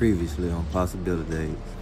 Previously on Posibilidades.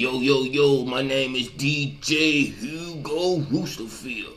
Yo, yo, yo, my name is DJ Hugo Roosterfield.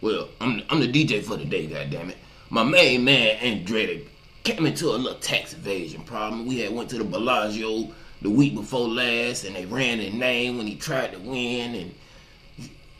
Well, I'm, I'm the DJ for the day, goddammit. My main man, Andretti, came into a little tax evasion problem. We had went to the Bellagio the week before last, and they ran his name when he tried to win, and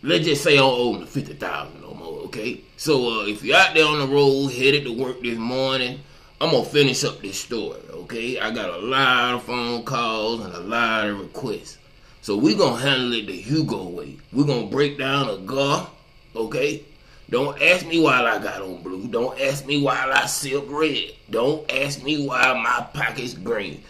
let's just say I owe him the 50000 no more, okay? So, uh, if you're out there on the road, headed to work this morning, I'm gonna finish up this story, okay? I got a lot of phone calls and a lot of requests. So we're gonna handle it the Hugo way. We're gonna break down a gar, okay? Don't ask me why I got on blue. Don't ask me why I silk red. Don't ask me why my pocket's green.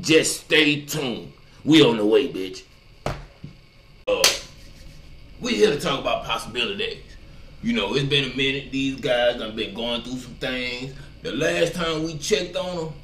Just stay tuned. We on the way, bitch. Uh, we here to talk about possibilities. You know, it's been a minute. These guys have been going through some things. The last time we checked on them,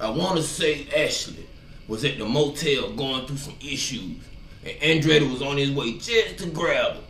I want to say Ashley was at the motel going through some issues, and Andretti was on his way just to grab him.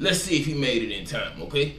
Let's see if he made it in time, okay?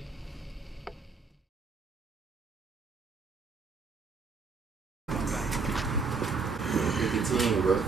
Fifteen, bro.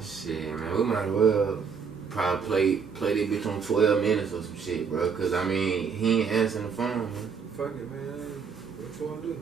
Shit, man, we might as well probably play play that bitch on twelve minutes or some shit, bro. Cause I mean, he ain't answering the phone, man. Fuck it, man. What you wanna do?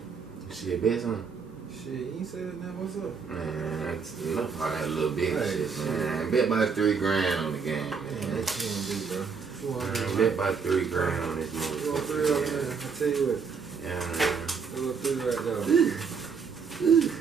Shit, bet something. Shit, you ain't said nothing. What's up? Man, that's enough of that little bit Hey, shit, shit. man. Bet about three grand on the game, Man, man. what you wanna do, bro? What you wanna do? Man, man? Bet about three grand on this You want three up, man? I tell you what. Yeah, man. Little three right there.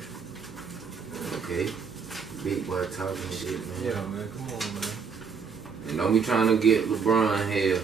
Okay. Big boy talking shit, man. Yeah, man. Come on, man. And don't be trying to get LeBron here.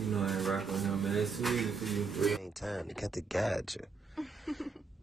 You know I ain't rocking him, man. It's too easy for you. Ain't time to cut the guide you.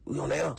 we on there?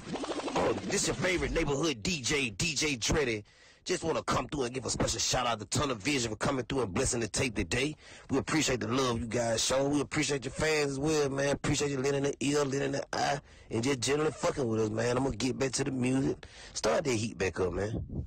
Oh, this your favorite neighborhood DJ, DJ Dreddy. Just want to come through and give a special shout out to Tunnel Vision for coming through and blessing the tape today. We appreciate the love you guys show. We appreciate your fans as well, man. Appreciate you lending the ear, lending the eye, and just generally fucking with us, man. I'm gonna get back to the music. Start that heat back up, man.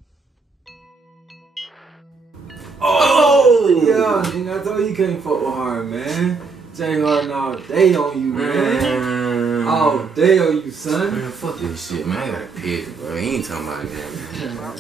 Oh! Yeah, nigga, I told you you can't fuck with hard, man. J Hard all day on you, man. Man. All day on you, son. Man, fuck this shit, man. I got a piss, bro. He ain't talking about that, man.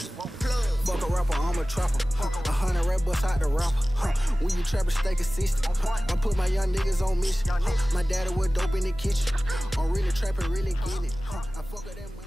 Fuck a rapper, I'm a trapper. A hundred red bus out the rapper. Huh. When you trapping, stay consistent. Huh. I put my young niggas on mission. Huh. My daddy was dope in the kitchen. I'm really trapping, really getting it. I fuck with that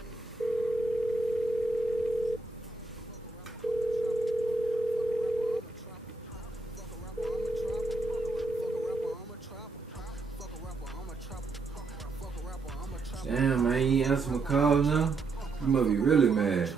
man, you ain't answer my call now? You must be really mad.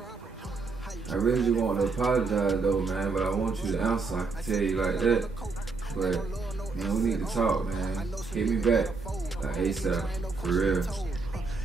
I really just want to apologize though, man, but I want you to answer. I can tell you like that. But, man, we need to talk, man. Hit me back. Like ASAP. For real.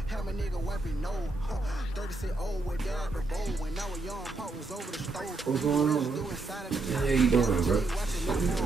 Have a nigga wiping no. Huh. 30 cent old down the bowl. When I was young, pop was over the stove. What's going on, man? Do inside of the What the hell you doing, bro?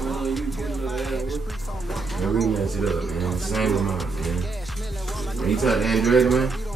Man, you getting the ass whooped? Man, rematch it up, man. Same amount, man. Man, you talk to Andrea, man?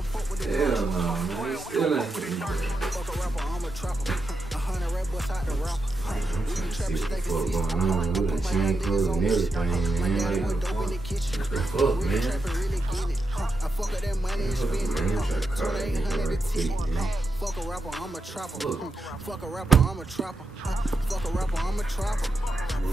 See what the fuck going on with the chain clothes and everything, man. Like, what the fuck, man? Fuck a rapper, I'm a trapper. Fuck a rapper, I'm a trapper. Fuck a rapper, I'm a trapper.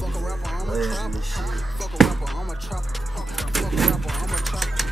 Fuck a rapper, I'm a trapper. Fuck a rapper, I'm a trapper. Fuck a rapper, I'm a trapper.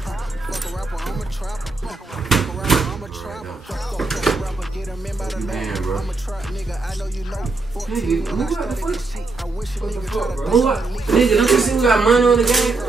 Fuck a rapper, I'm a trapper. Fuck a rapper, I'm a trapper. Fuck fuck a rapper, get him in by the man. I'm a trap nigga, I know you know. Nigga, 14 when I who got the started fuck? this shit, I wish a nigga try to Who got, nigga, don't you see we got money on the game, bro?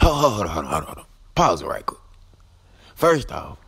Hold, hold, hold, hold, hold, hold. Pause it right quick. First off,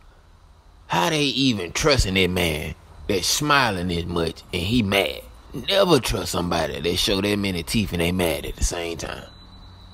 how they even trusting that man that's smiling this much and he mad? Never trust somebody that show that many teeth and they mad at the same time.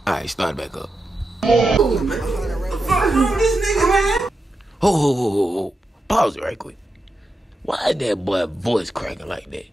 Alright, start back up. Ho. Pause it right quick. Why is that boy voice cracking like that?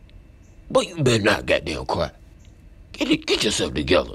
Boy, you better not goddamn cry. Get it, get yourself together.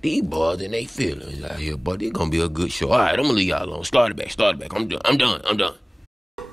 These boys and they feelings out here, but it's gonna be a good show. All right, I'm gonna leave y'all alone. Start it back, start it back. I'm done. I'm done. I'm done.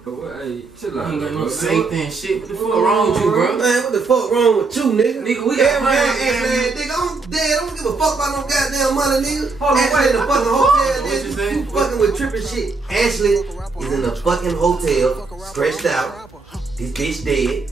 Hey, chill I out. ain't got no bro. safe and shit. What the fuck wrong with you, bro? Man, what the fuck wrong with you, nigga? Nigga, we got Every money, man, man. man, nigga, I'm dead. I don't give a fuck about no goddamn money, nigga. Hold on, Ashley in the what fucking hotel, What you nigga. say? You fucking with tripping shit. Ashley is in a fucking hotel, stretched out. This bitch dead.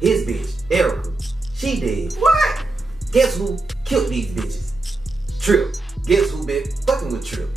His bitch, Erica, she dead. What? Guess who killed these bitches? Trip. Guess who been fucking with Trip?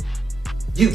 You.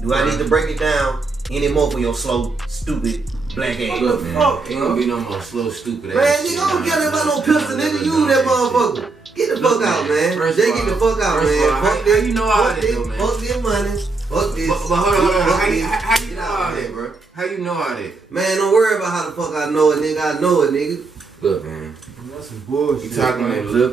Do I need to break it down anymore for your slow, stupid, black ass? Look, man, ain't gonna be no more slow, stupid Man, ass nigga, shit. I don't care about no pistol, nigga. You that motherfucker. Get the Look, fuck out, man, man. first They of get the fuck out, man. all, Fuck how this. you know all fuck that, this. though, man? Fuck this money. Fuck this. But, but hold on, hold on. How, you- how, how you know all that, bro? How you know all that? Man, don't worry about how the fuck I know it, nigga. I know it, nigga. Look, man, That's some bullshit. you talking man. a little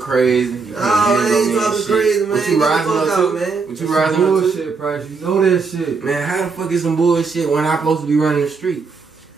crazy. You Oh, put hands I on ain't talking shit. crazy, man. What you Get the rising fuck up to? man. What you That's some rising up to? bullshit, Price. You know that shit. Man, how the fuck is some bullshit when I'm supposed to be running the street?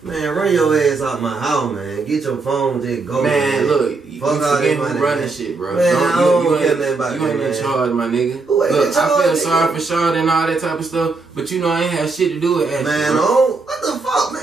Man, run your ass out my house, man. Get your phone, just go. Man, look, you, you Fuck all forget that who running man. shit, bro. Man, I you, don't you care ain't, nothing about you that, ain't in charge, my nigga. Who ain't in look, I feel nigga? sorry for Shard and all that type of stuff, but you know I ain't have shit to do with Ashley. Man, bro. oh, what the fuck, man?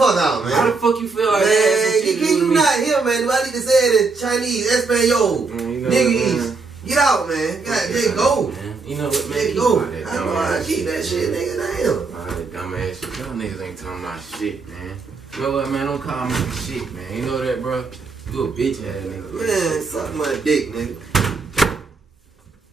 Man, get the fuck out, man. How the fuck you feel like that? Man, had can shit to do you not hear, man? Do I need to say it in Chinese, Espanol, Man, you know nigga East? Get out, man. God, just go. Man, You know what, man? Just go. I dumb know how to keep that shit, nigga. Damn. All that dumb ass shit. Y'all niggas ain't talking about shit, man. You know what, man? Don't call me shit, man. You know that, bro? You a bitch ass nigga. Man, suck my dick, nigga.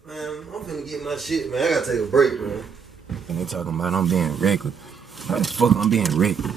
Man, I'm finna get my shit, man. I gotta take a break, man. And they talking about I'm being reckless. How the fuck I'm being reckless?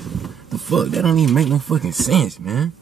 Fuck? That don't even make no fucking sense, man.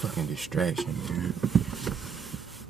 fucking distraction, man.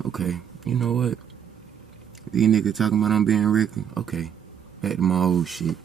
Okay, you know what? These niggas talking about I'm being reckless. Okay, back to my old shit.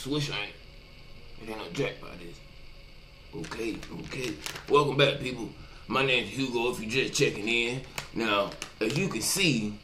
Swisher ain't it? Ain't no jackpot, is it? Okay, okay. Welcome back, people. My name's Hugo, if you're just checking in. Now, as you can see,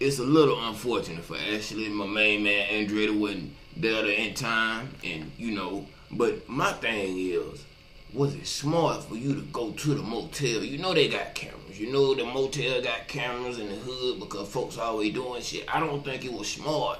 it's a little unfortunate for Ashley. My main man, Andretti, wasn't there in time, and, you know, but my thing is, was it smart for you to go to the motel? You know they got cameras. You know the motel got cameras in the hood because folks always doing shit. I don't think it was smart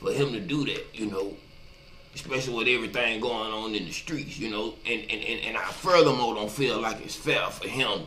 for him to do that, you know. Especially with everything going on in the streets, you know. And and, and, and I furthermore don't feel like it's fair for him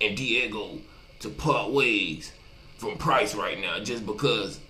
and Diego to part ways from Price right now just because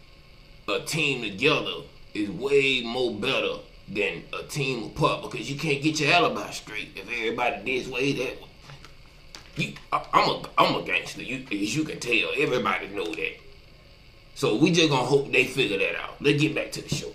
a team together is way more better than a team apart because you can't get your alibi straight if everybody this way that way. You, I, I'm a I'm a gangster. You, as you can tell, everybody know that. So we just gonna hope they figure that out. Let's get back to the show.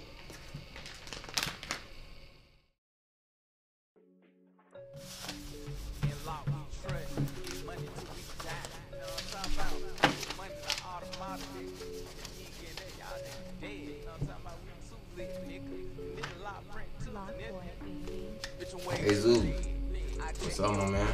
My man?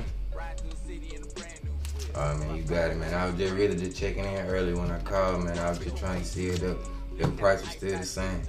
Oh man, you got it, man. I was just really just checking in early when I called, man. I was just trying to see if the, the price was still the same.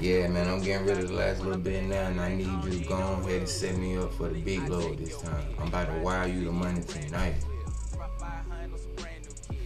Yeah, man, I'm getting rid of the last little bit now, and I need you to go ahead and set me up for the big load this time. I'm about to wire you the money tonight.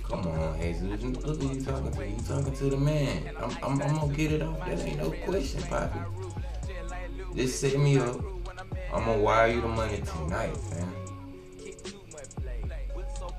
Come on, Jesus. Look who you talking to. You talking to the man. I'm, I'm, I'm gonna get it off. That ain't no question, Poppy. Just set me up. I'm gonna wire you the money tonight, man.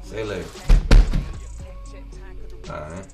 Say later. Alright.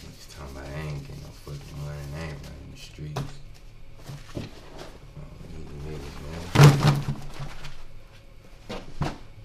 He's talking about I ain't getting no fucking money and I ain't running the streets. Oh, these niggas, man.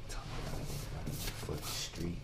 Talking about I ain't running the fucking street.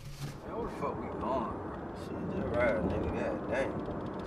Man, where the fuck we going? Shit, just ride, nigga. God damn.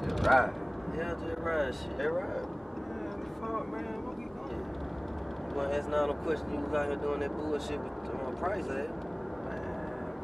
Just ride. Yeah, just ride. Shit, they ride. Man, the fuck, man, where we going? You want to ask now no question? You was out here doing that bullshit with um, Price, eh? Man,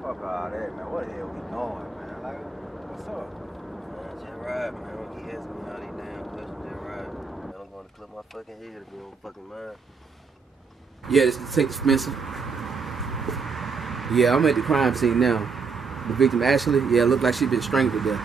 fuck all that, man. Where the hell we going, man? Like, what's up? Man, just ride, man. Don't keep asking me all these damn questions. Just ride. Man, I'm going to clip to go on fucking mind. Yeah, this is Detective Spencer. Yeah, I'm at the crime scene now. The victim Ashley, yeah, it looked like she'd been strangled to death.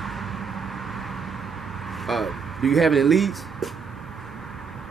Uh, do you have any leads?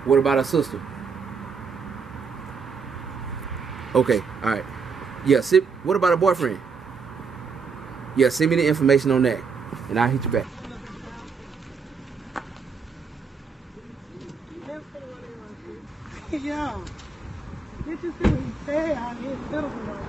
What about her sister? Okay, all right. Yeah, what about her boyfriend? Yeah, send me the information on that, and I'll hit you back. Yo, did you see what he said out here? Pitiful, though.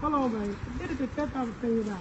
Hold on, baby. Get it to check out the thing out.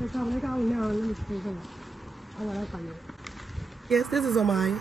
They call me, now. Let me see. On. All right, I'll call you. Yes, this is Amaya.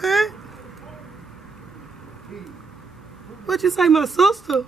What? What you say, my sister?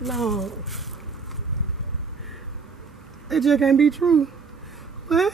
No. It just can't be true. What?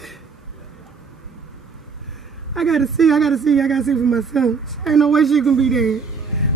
I gotta see, I gotta see, I gotta see for myself. Ain't no way she can be there.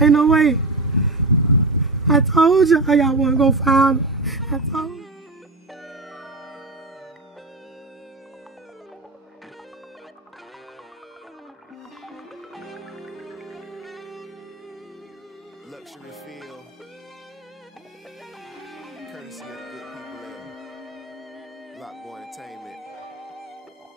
Ain't no way. I told you how y'all wasn't gonna find. I told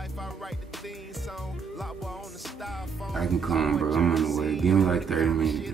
life I write the theme song. Lockboy on the styrofoam. I can come, bro. I'm on the way. Give me like 30 minutes.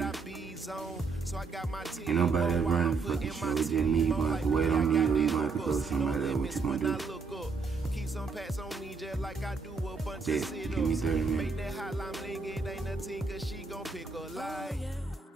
man. Ain't nobody else running the fucking show. It's just me. You gonna have to wait on me or you gonna have to go with somebody else. What you gonna do? Keep some pats on me just like I do a bunch Yeah, of give me sit-ups. 30 Make minutes. that hotline bling, it ain't nothing cause she gon' pick a oh, line.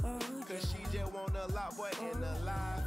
Oh, cause she just want a lot boy in the oh. life.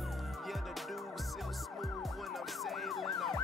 Yeah, the dude still smooth when I'm sailing, I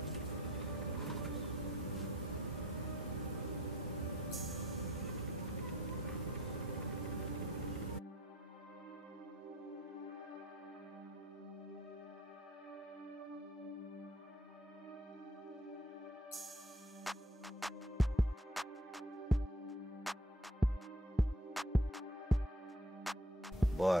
Boy,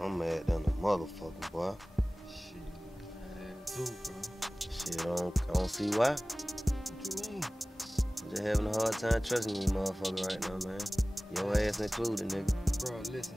I'm mad than a motherfucker, boy. Too, bro. Shit, I don't, I don't see why. What you mean? I'm just having a hard time trusting you motherfucker right now, man. Your ass included, nigga. Bro, listen.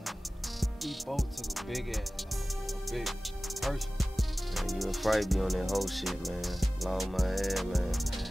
We both took a big ass, a big person. Man, you and Fright be on that whole shit, man. Long my hair, man. Man,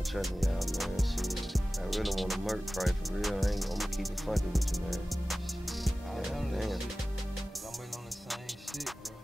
hard trusting y'all, man. Shit. I really want to murk Fright for real. I ain't, I'm gonna keep it funky with you, man. Shit, handle damn. that shit. 'Cause I'm waiting on the same shit, bro.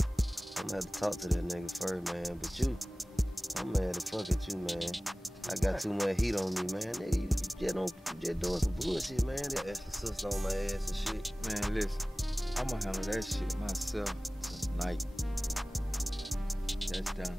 I'm gonna have to talk to that nigga first, man. But you, I'm mad to fuck at you, man. I got too much heat on me, man. Nigga, you, just don't, you just doing some bullshit, man. That sister on my ass and shit. Man, listen. I'm gonna handle that shit myself tonight. That's done.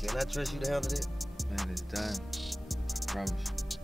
Can I trust you to handle that? Man, it's done. I promise you.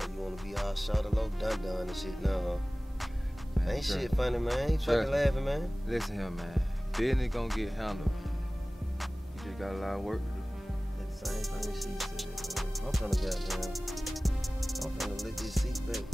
Oh, you wanna be all shot low, done done and shit now. Man, Ain't trust shit funny, man. Ain't fucking laughing, man. Listen here, man. Business gonna get handled. You just got a lot of work to do. That same thing she said, man. I'm finna goddamn. I'm finna lick this seat back.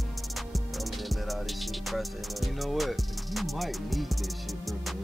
I'm gonna let all this shit process, You man. know what? You might need this shit, bro. bro.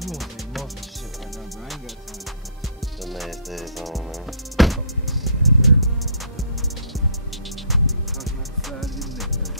You want some muscle shit right now, bro. I ain't got time. The nasty ass on, man. Talking outside your neck, man.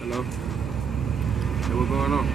Hello? Hey, what going on?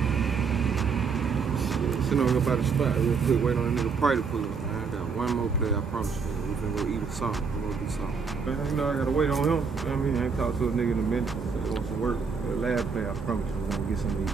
Shit, sitting over here by the spot real quick, waiting on a nigga party to pull up, man. I got one more play, I promise you. We finna go eat or something. We gonna do something. Man, you know I gotta wait on him. You know what I mean? I ain't talked to a nigga in a minute. So he wants some work. The lab play, I promise you. We're gonna get some of eat.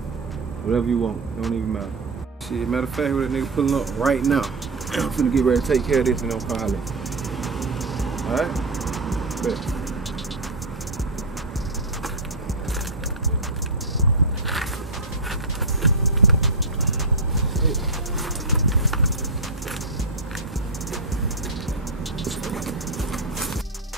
Whatever you want. Don't even matter. Shit, matter of fact, with that nigga pulling up right now. I'm finna get ready to take care of this and I'll call it. Alright?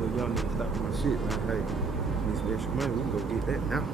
Looking at little, little young nigga stopping my shit, man. Hey, need some extra money. We can go get that now.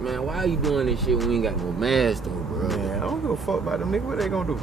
Man, why are you doing this shit when we ain't got no mask though, bro? Man, I don't give a fuck about them niggas. What they gonna do?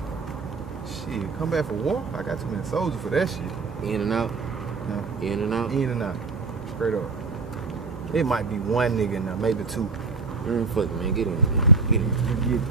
Shit, come back for war? I got too many soldiers for that shit. In and out. Yeah. In and out. In and out. Straight up. It might be one nigga now, maybe two. Mm, fuck it, man. Get in, man. Get in. Get it.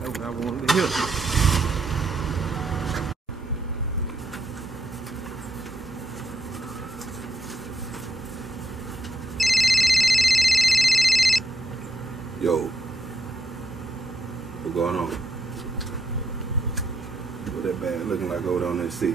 That's what I wanted to hear. Yo, what going on? What that bad looking like over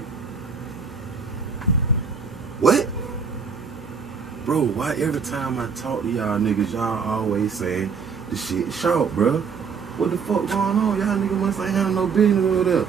there on that seat? What? Bro, why every time I talk to y'all niggas, y'all always saying the shit short, bro? What the fuck going on? Y'all niggas must ain't having no business over there.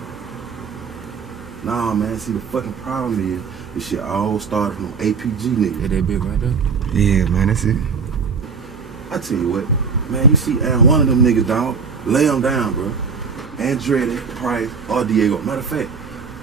Nah, man, see the fucking problem is this shit all started from APG nigga. Yeah, that big right there. Yeah, man, that's it. I tell you what, Man, you see uh, one of them niggas, dog, lay them down, bro. Andretti, Price, or Diego. Matter of fact,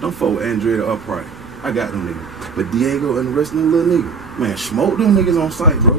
don't fuck with Andretti or I got them niggas. But Diego and the rest of them little niggas, man, smoke them niggas on sight, bro.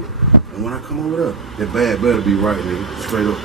And when I come over there, that bad better be right, nigga. Straight up.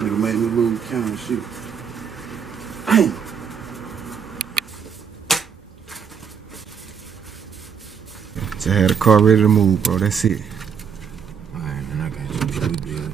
Nigga made me lose count and shit. Damn. Just had a car ready to move, bro. That's it. Alright, man, I got you.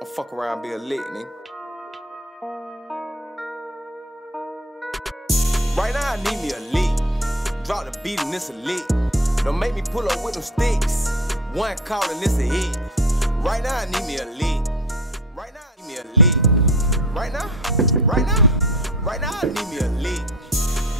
I'll fuck around, be a lit, nigga. It's a lick. Don't make me pull up with them sticks. One call and it's a hit. Right now, I need me a lick. Right now, I need me a lick. Right now, right now, right now, I need me a lick.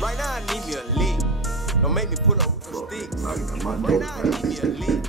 Right now, I need me a lick. Don't make me pull up with them sticks. Right now, I need me a lick.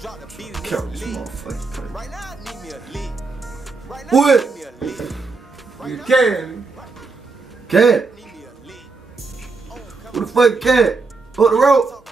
Drop the beat and it's a lick. Right now, I need me a lick. Right now, I need me a lick. You can. Cat. Oh, Who the fuck cat? Up the road.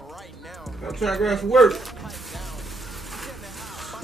I'm trying to grab some work.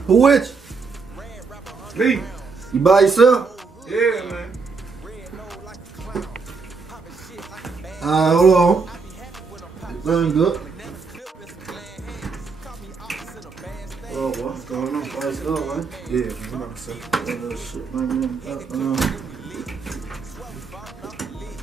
Who you? Me. You by yourself? Yeah, man. Alright, hold on. Feeling good. Oh, what's going on? What's up, man? Yeah. I'm about to say. Oh, shit, man. Uh, uh,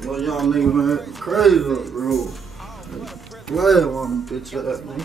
well, y'all niggas, man, crazy up the road. Glad on them bitch ass, man.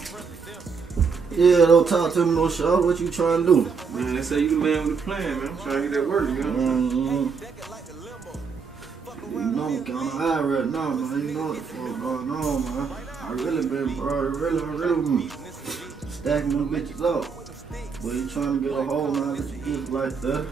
Yeah, don't talk to me no shit. What you trying to do? Man, they say you the man with the plan, man. I'm trying to get that work, you know? Mm-hmm. You know I'm kind of high right now, man. You know what the fuck going on, man. I really been, bro. I really, I really been stacking them bitches up. But you trying to get a hold on that you get like that.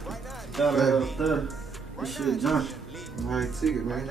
Gotta have that. This shit junk. Right ticket, man.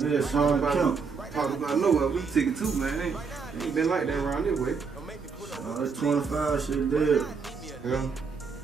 Yeah, Sean Kemp. Talk about nowhere. We ticket too, man. Ain't, ain't been like that around this way. Uh, that 25 shit dead. Yeah.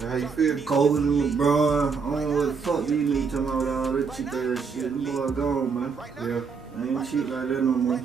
Now how you feel? Kobe and LeBron. I don't know what the fuck these niggas talking about all that cheap ass shit. Them boy gone, man. Yeah. I ain't cheap like that no more.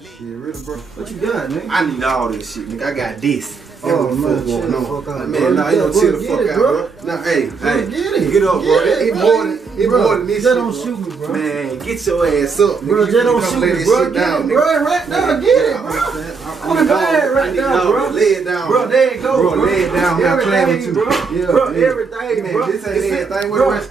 Shit, really, bro. What you got, nigga? I need all this shit, nigga. I got this. Oh, That's man, chill the fuck out, Man, nah, you don't Bro, chill the fuck out, bro. bro. Nah, hey, hey, get it. get up, bro. Get It, it, it bro. more than it Bro, more than this shit, don't shoot me, bro. Man, get your ass up. Bro, can don't shoot me, bro. Get it, bro. Right now, get it, bro. I'm On the bag right I need now, all bro. that. Lay it down. Bro, there you go, Bro, bro. lay it down. I'm not playing with. Everything, bro. Yeah, Bro, yeah. everything, Man, bro. this ain't It's in- everything. What the rest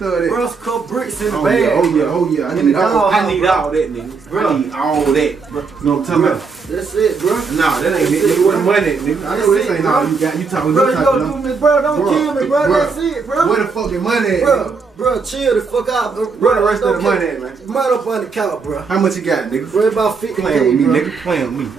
of it? Bro, it's a bricks in the oh, oh bag. yeah, oh yeah, oh yeah. I need all, I need all that, nigga. Bro. I need all that, bro. No, I'm talking Bro, about. That's it, bro. Nah, that ain't it. Nigga, what the money, nigga? I know this ain't all you got. You talking, Bro, you you talking. do me, bro. Don't kill me, bro. That's it, bro. Where the fucking money at? Bro, bro, chill the fuck out, bro. Where the rest of Don't the money kill- at, man? Money up on the couch, bro. How much you got, nigga? Bro, about 50 Playing with me, bro. nigga. Playing with me.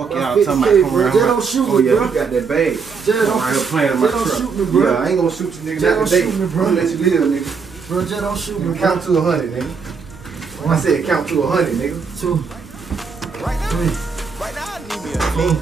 Fuck About y'all 50K, talking about come bro. around. Just right- don't shoot oh, me, yeah, bro. you got that bag. Just Come don't- around here playing in my just don't truck. shoot me, bro. Yeah, I ain't gonna shoot you, nigga. Just Not don't today. shoot me, bro. I'm gonna let you live, nigga. Bro, just don't shoot me, bro. Count to a hundred, nigga. I said count to a hundred, nigga. Two. Right now, right now I need me a lick.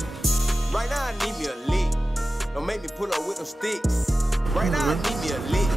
Right now I need me a lick. Don't make me pull up with them sticks. Right now I need me a lick.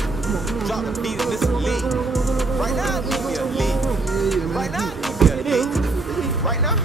Drop the beat and it's a lick. Right now I need me a lick. Right now I need me a lick. Right now,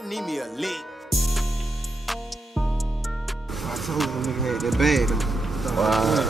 I need me a lick. I told you nigga had that bag. Wow.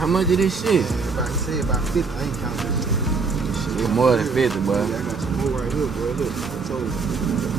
How much of this shit? About to say about 50. I ain't counting this shit. It's more than 50, boy. Yeah, I got some more right here, bro. Look, I told you.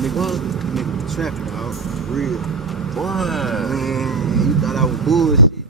Nigga, nigga, trapping, dog. Real. What? Man, you thought I was bullshit.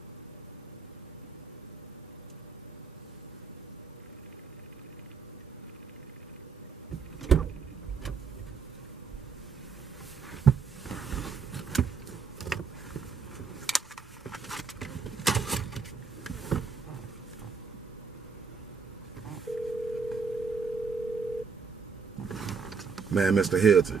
Man, Mr. Hilton.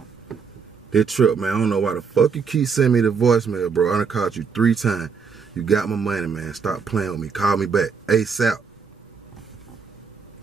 This trip, man, I don't know why the fuck you keep sending me the voicemail, bro. I done called you three times. You got my money, man. Stop playing with me. Call me back. ASAP.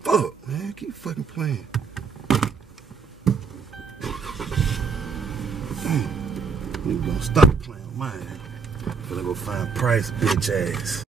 Fuck, man. Keep fucking playing. You gonna stop playing with mine. Finna go find Price, bitch ass.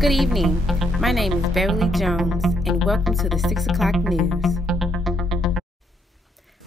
Good evening. My name is Beverly Jones, and welcome to the 6 o'clock news.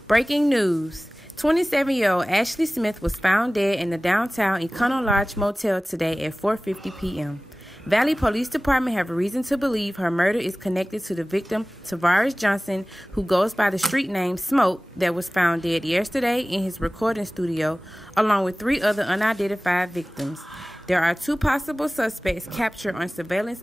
Breaking news 27 year old Ashley Smith was found dead in the downtown Econo Lodge Motel today at 4.50 p.m. Valley Police Department have reason to believe her murder is connected to the victim, Tavares Johnson, who goes by the street name Smoke, that was found dead yesterday in his recording studio, along with three other unidentified victims. There are two possible suspects captured on surveillance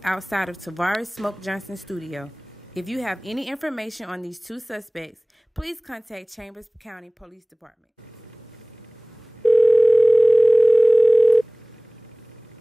outside of Tavares Smoke Johnson studio. If you have any information on these two suspects, please contact Chambers County Police Department.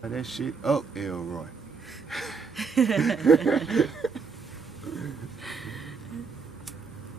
That shit up, Elroy. Y'all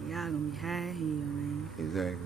gonna be high here, man. Exactly.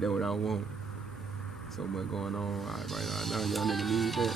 That's what I want. So much going on right, right right now. Y'all niggas need that.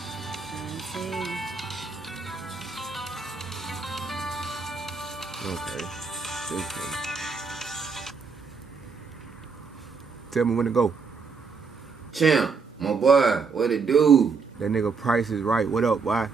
Tell. Okay. Okay. Tell me when to go. Champ, my boy, what it do? That nigga price is right. What up, why?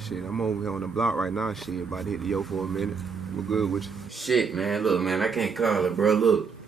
Shit, I'm over here on the block right now. Shit, about to hit the yo for a minute. We're good with you. Shit, man. Look, man, I can't call it, bro. Look.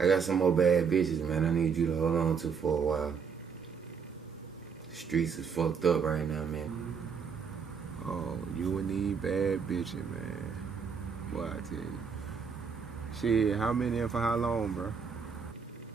I got some more bad bitches, man. I need you to hold on to for a while. The streets is fucked up right now, man. Oh, you and these bad bitches, man. Boy, I tell you. Shit, how many and for how long, bro?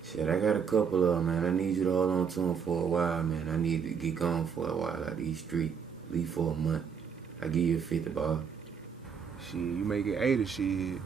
Shit, I got a couple of them, man. I need you to hold on to them for a while, man. I need to get gone for a while out of these streets. Leave for a month. I give you a 50 ball. Shit, you make it 80, shit.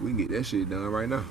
We can get that shit done right now.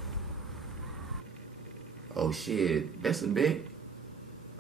Oh, shit. That's a bet.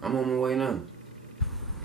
I'm on my way now.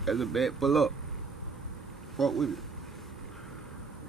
That's a bet. Pull up. Fuck with it.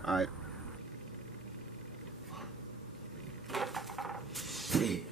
Alright. Shit.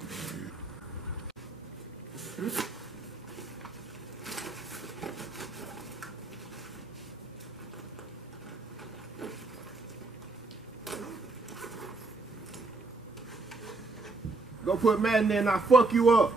Go put Madden in, I fuck you up.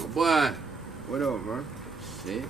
My boy. What up, man? Shit.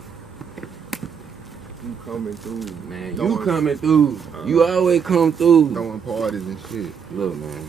You coming through, Man, you coming through. You always come through. Throwing parties and shit. Look, man.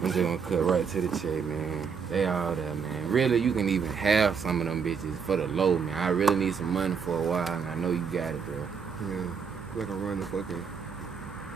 I'm just gonna cut right to the check, man. They all there, man. Really, you can even have some of them bitches for the low, man. I really need some money for a while, and I know you got it, bro. Yeah. Like I run the fucking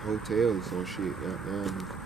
hotel or some shit. Goddamn.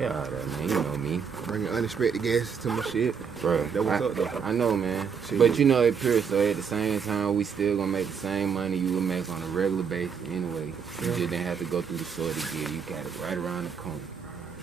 Yeah, all that, man. You know me. Bringing unexpected guests to my shit. Bro, That what's I, up, though. I know, man. Shit. But you know it pure, so at the same time, we still gonna make the same money you would make on a regular basis anyway. You Yeah. just didn't have to go through the store to get it. You got it right around the corner.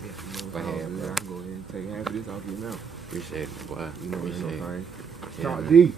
Yeah, you know, Go if I ahead, was bro. I can go ahead and take half of this off you now. Appreciate it, boy. You know, Appreciate ain't no it. thing. Yeah, Start man. D.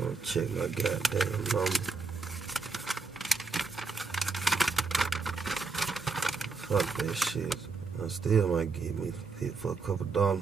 I'll check my goddamn number. Fuck that shit. I still might give me hit for a couple dollars.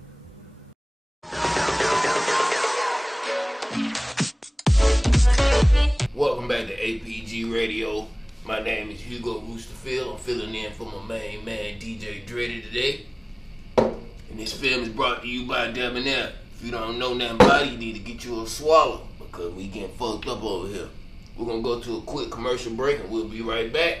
Nothing about it, you need to get you a swallow because we getting fucked up over here. We're gonna go to a quick commercial break and we'll be right back.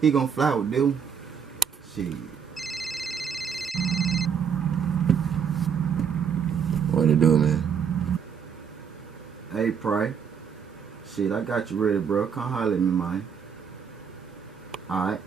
He gonna fly with them. Shit. What it do, man? Hey, Pry. Shit, I got you ready, bro. Come holler at me, man. Alright.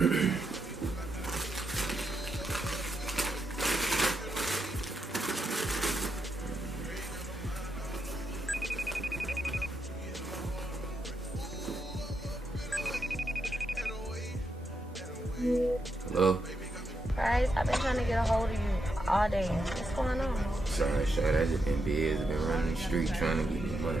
All day. What's going on? Sorry, shot. I just been busy. Been running the street trying to get this money.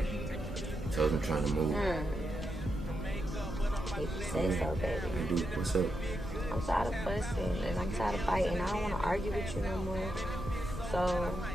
Told them trying to move. Hmm. If you say so, baby. Hey, dude, what's up? I'm tired of fussing and I'm tired of fighting. I don't want to argue with you no more. So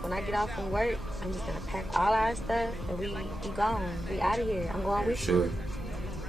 when I get off from work, I'm just gonna pack all our stuff and we we gone. We out of here. I'm going with Sure. you.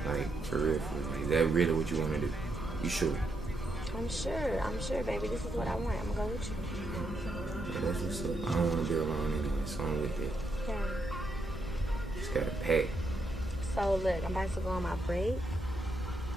Like, for real, for real. Is that really what you want to do? You sure? I'm sure. I'm sure, baby. This is what I want. I'm gonna go with you. Yeah, that's what's up. I don't want to be alone anyway, so I'm with it. Okay. Just gotta pack. So look, I'm about to go on my break.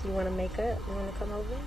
You wanna make up? You wanna come over?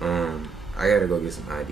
Um, I gotta go get some IDs,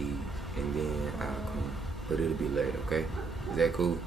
and then I'll come. But it'll be late, okay? Is that cool?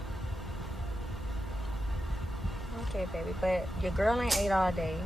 Okay, baby. But your girl ain't ate all day,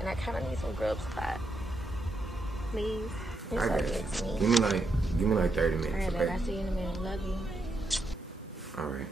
and I kind of need some grub spot. Please. You're I got you. Give me like, give me like 30 All minutes, right, babe. I'll see you in a minute. Love you. All right.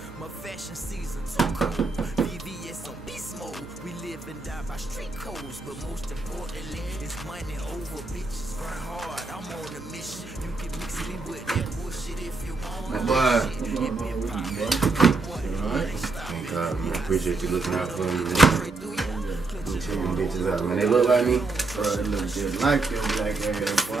Bro, they look just like them black ass boy.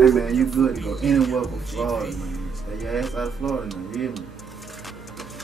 Hey man, you good to go anywhere but Florida, man. Stay your ass out of Florida now, you hear me?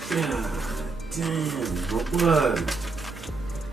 God damn, but what?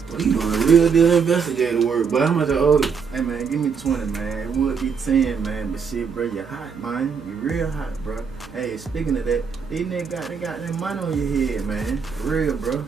Well, you doing real deal investigator work, but how much I owe you? Hey man, give me 20, man. It would be 10, man, but shit, bro, you hot, man. You real hot, bro. Hey, speaking of that, these niggas got, they got that money on your head, man. For real, bro.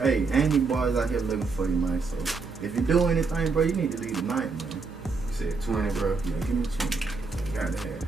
Hey, ain't these boys out here looking for you, man. So, if you do anything, bro, you need to leave tonight, man. You said 20, bro. Yeah, give me 20. You gotta have it.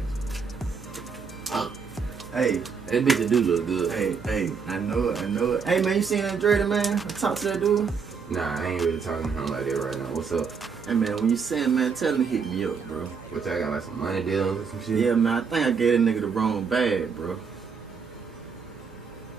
Hey. That bitch do look good. Hey, hey, I know it, I know it. Hey, man, you seen Andre, man? I talked to that dude. Nah, I ain't really talking to him like that right now. What's up? Hey, man, when you see him, man, tell him to hit me up, bro. What y'all got like some money deals or some shit? Yeah, man, I think I gave that nigga the wrong bag, bro.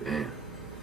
Damn.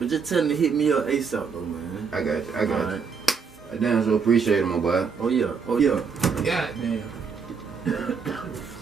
But just tell him to hit me up ASAP, though, man. I got you. I got Alright. you. I damn so appreciate it, my boy. Oh, yeah. Oh, yeah. God damn.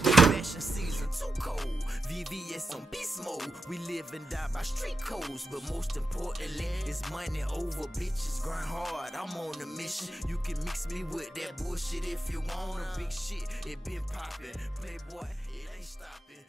Fashion season too cold. VVS on beast mode. We live and die by street codes, but most importantly, it's money over bitches. Grind hard, I'm on a mission. You can mix me with that bullshit if you want a big shit. It been poppin'. Playboy, it ain't stopping.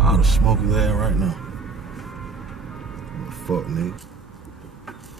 All the smoke is there right now. Fuck, nigga.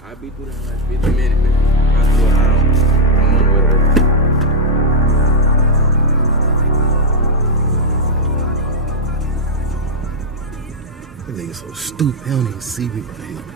I'll be through that like 50 minutes, man. That's what I'm, I'm on the way. That nigga so stupid. He don't even see me right here.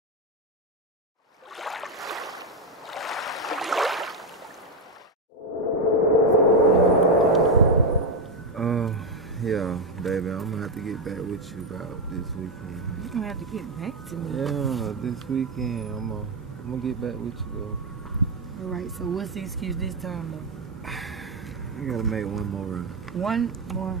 Have to get back with you about this weekend. You're gonna have to get back to me. Yeah, this weekend I'm gonna I'm gonna get back with you though. All right. So what's the excuse this time though? I gotta make one more run. One more.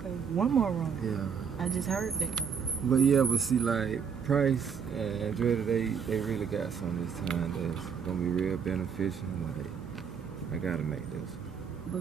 Okay. One more run. Yeah. I just heard that. But yeah, but see, like Price and Andretti, they they really got something this time that's gonna be real beneficial. Like, I gotta make this. But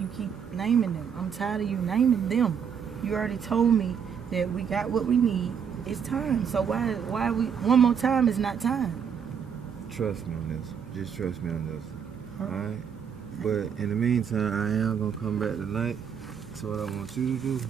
you keep naming them. I'm tired of you naming them. You already told me that we got what we need. It's time. So why why we one more time is not time. Trust me on this. Just trust me on this. Alright? But in the meantime, I am gonna come back tonight. So what I want you to do,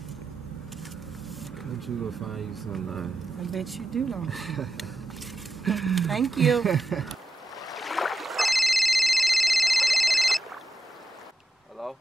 I want you to go find you some nice. I bet you do, don't you? Thank you. Hello?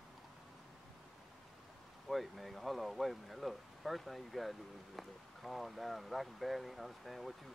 Wait, Megan, hold on, wait a minute. Look, first thing you gotta do is just look, calm down, 'cause I can barely understand what you.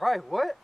Right, what?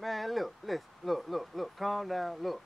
Man, look, listen, look, look, look, calm down, look.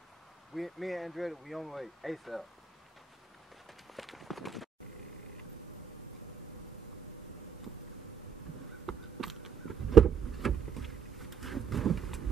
We, me and Andretti, we on the way ASAP.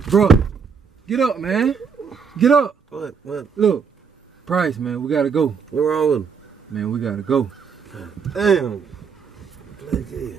Bro, get up, man. Get up. What? What? Look, Price, man, we gotta go. What wrong with him? Man, we gotta go. Damn. Black yeah.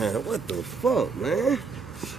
Man, what the fuck, man?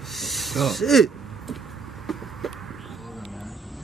Shit.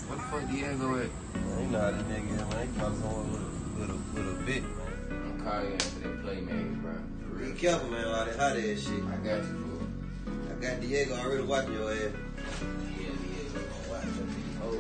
What the fuck Diego at? You know how this nigga is, man. He probably somewhere with a, with a, with a bit, man. I'm gonna you after they play, man, bro. For Be careful, man, all that hot ass shit. I got you, fool. I got Diego already watching your ass. Yeah, Diego gonna watch your oh,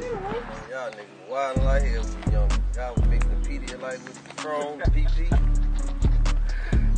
Y'all niggas wild like hell when you young. Y'all was mixing Pedialyte with strong PP.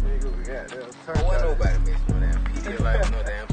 Nigga, we got them. Don't want nobody messing with that Pedialyte, no damn.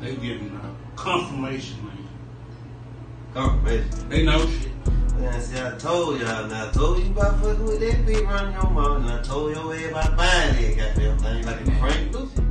They getting uh, confirmation, man. Confirmation. They know shit. Yeah, see, I told y'all, now I told you about fucking with that bitch running your mouth, and I told your ass about buying that goddamn thing like a Frank Lucas.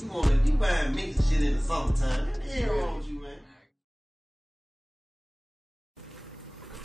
You wanna, you buying mix and shit in the summertime. What the hell wrong with you, man?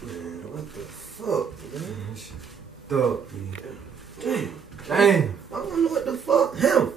Man, what the fuck, man? Fuck me. Damn. Damn. I don't know what the fuck him.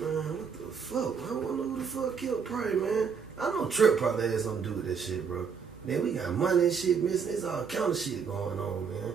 Man, what the fuck? I don't know who the fuck killed Prey, man. I know Trip probably had something to do with this shit, bro. Man, we got money and shit missing. It's all kind of shit going on, man.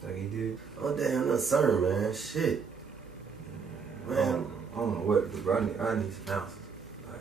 Think he did? Oh, damn, that's sir, man. Shit. I don't, I don't know what to do, bro. I need, I need some answers. Like,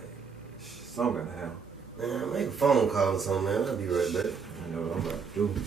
something gotta happen. Man, make a phone call or something, man. I'll be right back. I know what I'm about to do.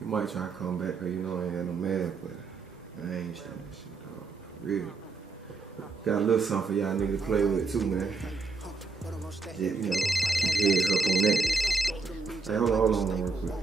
You might try to come back, cause you know I ain't got no mad, but I ain't shit that shit, dog. For real. Got a little something for y'all niggas to play with too, man. Yeah, you know, heads up on that. Hey, hold on, hold on real quick.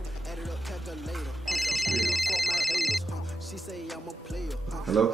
Hello?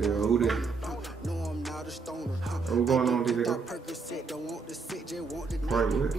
Yeah, who this? What's going on, DJ? Frank, what?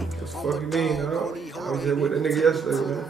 What the fuck you mean, dog? I was here with that nigga yesterday, man.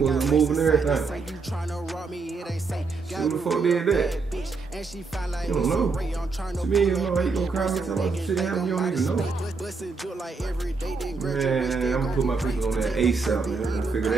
Was moving everything. Who the fuck did that? You don't know. To me, you know, you gonna call me talking about some shit happened you don't even know. Man, I'm gonna put my people on that ASAP, man. I'm gonna figure that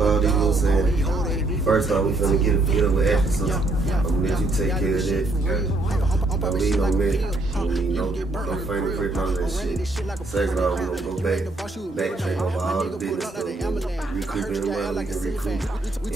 clip all these little saying. First off, we finna get, get up with Ashley, so I'm gonna let you take care of that. Don't leave no minute. No, no fingerprint on that shit. Second off, we gonna go back, backtrack over all the business stuff. The money, we can recoup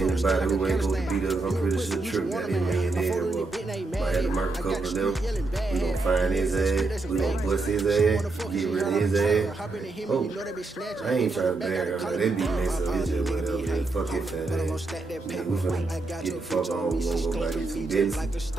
anybody who ain't to beat us. I'm pretty sure Trip got his man there, but might have to mark a couple of them. We gonna find his ass. We gonna bust his ass. Get rid of his ass. Oh, I ain't trying to bag her. They be messed up. It's just whatever. Fuck it, fat ass. Nigga, we finna get the fuck on. We gonna go these two business.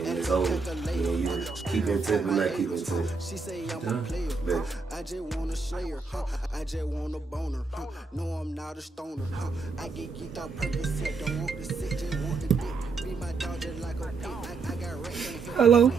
And it's over. You know, you keep in touch, but not keep in touch. Done. Bet. I just wanna slay her, huh? I just wanna bone her, huh? No, I'm not a stoner, huh? I get geeked up, purpose don't want the set, just want the dick. Be my dog just like a pig. I, I got rats and Hello?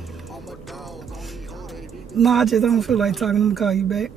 Nah, I just don't feel like talking. I'm gonna call you back.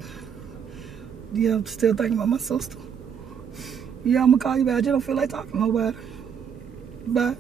Yeah, I'm still thinking about my sister. Yeah, I'm gonna call you back. I just don't feel like talking to nobody. Bye.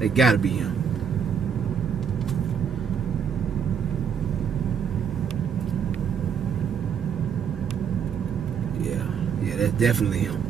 They gotta be him. Yeah, yeah, that's definitely him.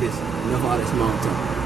Listen, enough all that small talk.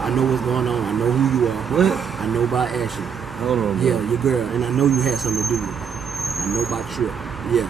I know what's going on. I know who you are. What? I know about Ashley. Hold on, bro. Yeah, your girl, and I know you had something to do with it. I know about Trip. Yeah.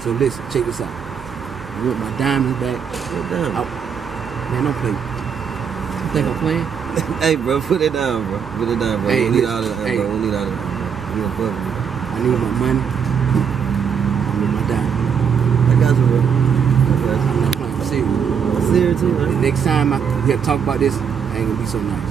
So listen, check this out. I want my diamonds back. What diamond? I- man, don't play. You think I'm playing? hey, bro, put it down, bro. Put it down, bro. Hey, we need all that, hey. bro. We need all that, bro. Don't fuck with. I need my money. I need my diamonds. I got you, bro. I got you. I'm not playing. I'm serious. I'm serious too, The man. next time I, we have to talk about this, I ain't gonna be so nice.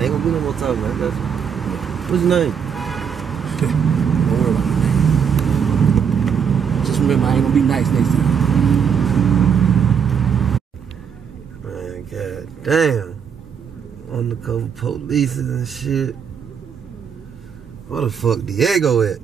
Ain't gonna be no more talk, man. I got you. What's your name? Don't worry about my. Just remember, I ain't gonna be nice next time. Man, god damn. Undercover police and shit. Where the fuck Diego at?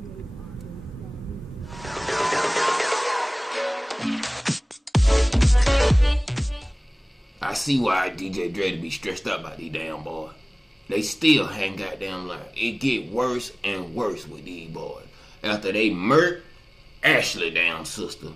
I see why DJ Dre to be stressed out by these damn boys. They still hang goddamn line. It get worse and worse with these boys. After they murk Ashley damn sister,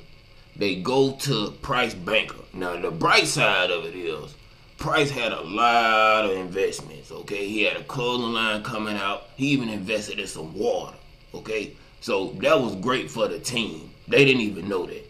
they go to Price Banker. Now the bright side of it is Price had a lot of investments, okay? He had a clothing line coming out. He even invested in some water, okay? So that was great for the team. They didn't even know that.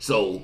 So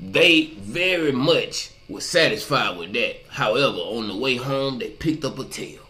they very much were satisfied with that. However, on the way home, they picked up a tail.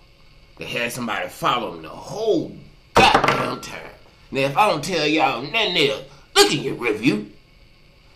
They had somebody follow them the whole goddamn time. Now, if I don't tell y'all nothing else, look in your review.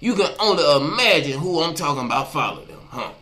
You can only imagine who I'm talking about follow them, huh?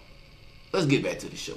Let's get back to the show.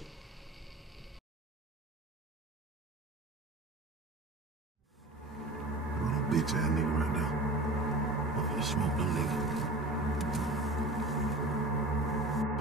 Bitch nigga right now. Smoke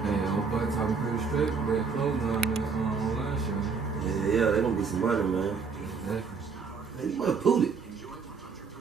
Hey, old boy talking pretty straight with that clothing on that online show. Yeah, yeah, they gonna be some money, man. Exactly. Hey, you might pull it.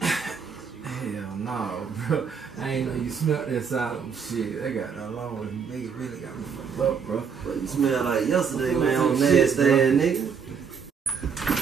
Hell no, bro. I ain't know you smelt that solemn shit. They got no long. Nigga really got me fucked up, bro. But you smell like yesterday, man, on nasty nigga.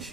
They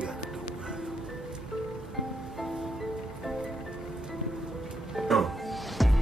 got the dope. Oh.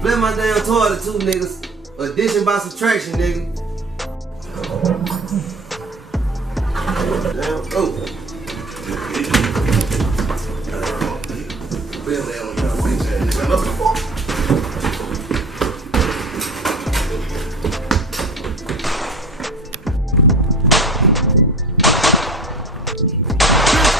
Play my goddamn toilet too, niggas. Addition by subtraction, nigga.